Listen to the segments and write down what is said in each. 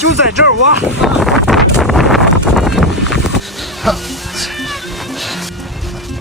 就在这儿挖。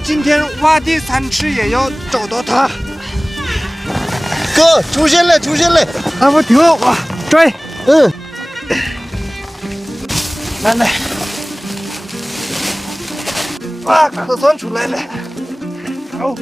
今天挖第三次也要找到它。哥，出现了，出现了！那不挺好啊？追，嗯，来来，啊，可算出来了。好，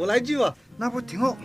我来救啊！那不挺好吗？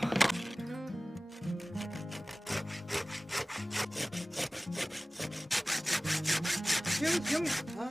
行行，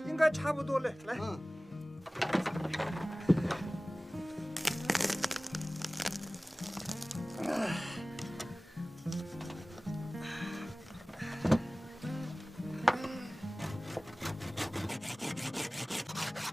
应该差不多了。来，嗯，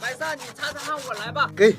白三，你擦擦汗，我来吧。给。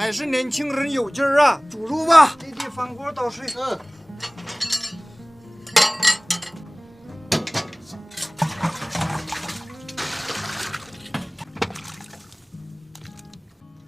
还是年轻人有劲儿啊！煮肉吧，弟弟翻锅倒水。嗯，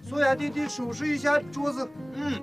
苏雅弟弟收拾一下桌子。嗯，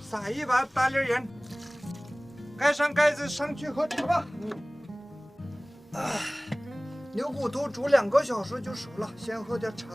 撒一把大粒盐，盖上盖子，上去喝酒吧。啊，牛骨头煮两个小时就熟了，先喝点茶。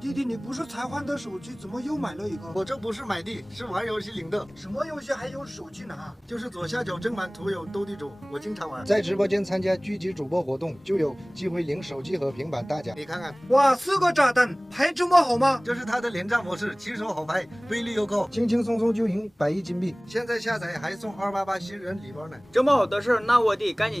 弟弟，你不是才换的手机，怎么又买了一个？我这不是买的，是玩游戏领的，什么游戏还有手机拿？就是左下角正版图有斗地主，我经常玩。在直播间参加狙击主播活动，就有机会领手机和平板大奖。你看看，哇，四个炸弹，牌这么好吗？这是它的连战模式，轻手好牌，威力又高，轻轻松松就赢百亿金币。现在下载还送二八八新人礼包呢。这么好的事儿，那我得赶紧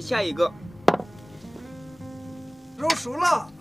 下一个。肉熟了。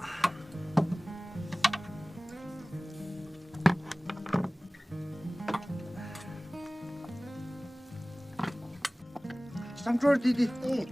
上桌，弟弟。嗯。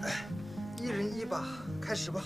哎，一人一把，开始吧。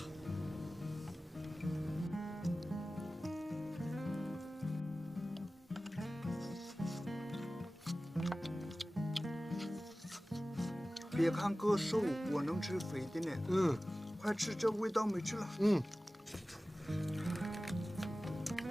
别看哥瘦，我能吃肥的呢。嗯快吃，这味道没吃了。嗯，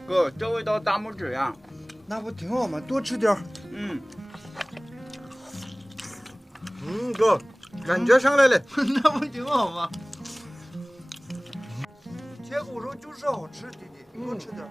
哥，这味道大拇指呀。那不挺好吗？多吃点儿。嗯，嗯，哥，感觉上来了。那不挺好吗？铁骨肉就是好吃，弟弟，多吃点儿。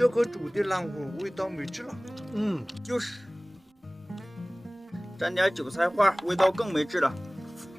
这个煮的烂糊，味道没治了。嗯，就是。蘸点韭菜花，味道更没治了。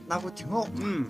那不挺好？嗯，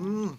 嗯，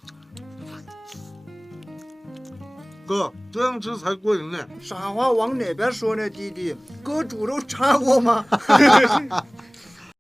哥，这样吃才过瘾呢。啥话往哪边说呢，弟弟？哥煮肉差过吗？